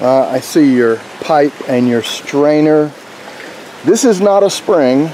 Uh, I see your pipe and your strainer. This is not a spring.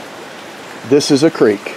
This is a creek.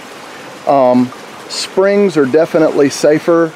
Um, springs are definitely safer.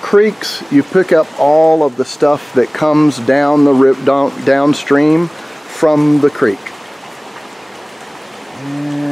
Creeks, you pick up all of the stuff that comes down the rip down, downstream from the creek. And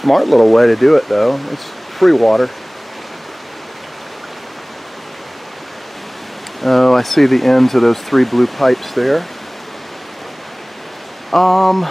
smart little way to do it though. It's free water. Oh, I see the ends of those three blue pipes there. Um,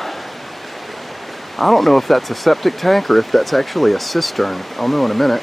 I don't know if that's a septic tank or if that's actually a cistern. I'll know in a minute.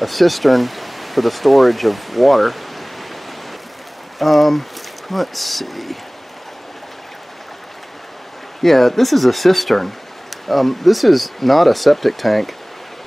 A cistern for the storage of water. Um, let's see. Yeah, this is a cistern. Um, this is not a septic tank.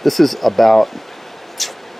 This is about,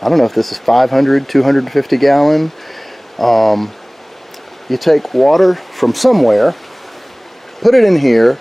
I don't know if this is 500, 250 gallon. Um, you take water from somewhere, put it in here,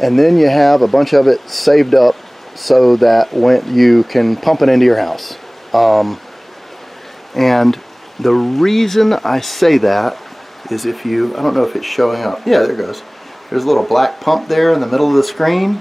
and then you have a bunch of it saved up so that when you can pump it into your house. Um, and the reason I say that is if you, I don't know if it's showing up. Yeah, there it goes. There's a little black pump there in the middle of the screen.